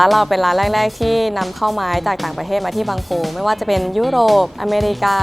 ร้านเราเป็นร้านแรก ๆ ที่นำเข้าไม้จากต่างประเทศมาที่บางปูไม่ว่าจะเป็นยุโรป อเมริกา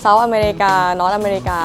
เซาท์อเมริกา นอร์ทอเมริกา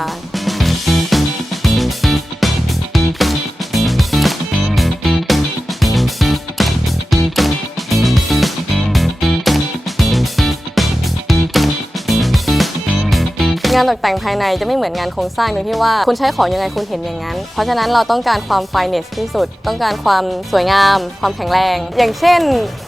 งานตกแต่งภายในจะไม่เหมือนงานโครงสร้างตรงที่ว่าคุณใช้ของยังไงคุณเห็นอย่างนั้น เพราะฉะนั้นเราต้องการความไฟเนสที่สุด ต้องการความสวยงาม ความแข็งแรง อย่างเช่น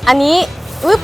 อันนี้อึ๊บ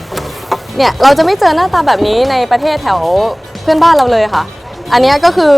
เนี่ยเราจะไม่เจอหน้าตาแบบนี้ในประเทศแถวเพื่อนบ้านเราเลยค่ะ อันนี้ก็คือ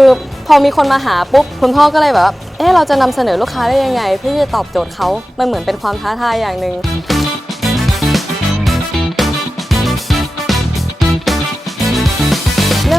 พอมีคนมาหาปุ๊บคุณพ่อก็เลยแบบเอ๊ะเราจะนำเสนอลูกค้าได้ยังไงเพื่อที่จะตอบโจทย์เขามันเหมือนเป็นความท้าทายอย่างหนึ่ง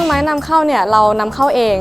ไม้นำเข้าเนี่ยเรานำเข้าเอง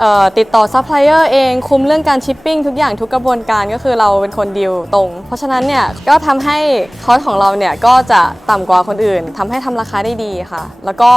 เออติดต่อซัพพลายเออร์เองคุมเรื่องการชิปปิ้งทุกอย่างทุกกระบวนการก็คือเราเป็นคนดีลตรง เพราะฉะนั้นเนี่ยก็ทำให้คอสของเราเนี่ยก็จะต่ำกว่าคนอื่นทำให้ทำราคาได้ดีค่ะ แล้วก็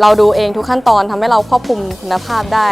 เราดูเองทุกขั้นตอนทำให้เราควบคุมคุณภาพได้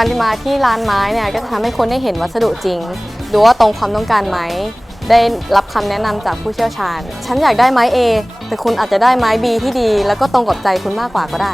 การที่มาที่ร้านไม้เนี่ยก็จะทำให้คนได้เห็นวัสดุจริง ดูว่าตรงความต้องการไหม ได้รับคำแนะนำจากผู้เชี่ยวชาญ ฉันอยากได้ไม้ A แต่คุณอาจจะได้ไม้ B ที่ดี แล้วก็ตรงกับใจคุณมากกว่าก็ได้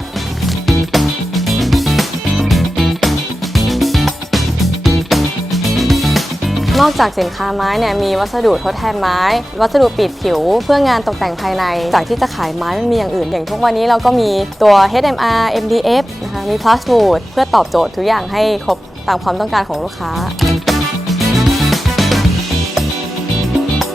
อกจากสินค้าไม้เนี่ยมีวัสดุทดแทนไม้ วัสดุปิดผิว เพื่องานตกแต่งภายใน จากที่จะขายไม้มันมีอย่างอื่น อย่างทุกวันนี้เราก็มีตัว HMR MDF นะคะมี Plaswood เพื่อตอบโจทย์ทุกอย่างให้ครบตามความต้องการของลูกค้า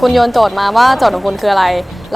คุณโยนโจทย์มาว่าโจทย์ของคุณคืออะไร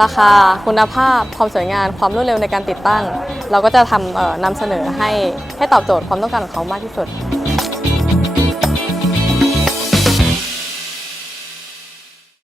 ราคาคุณภาพความสวยงามความรวดเร็วในการติดตั้ง เราก็จะทำนำเสนอให้ให้ตอบโจทย์ความต้องการของเขามากที่สุด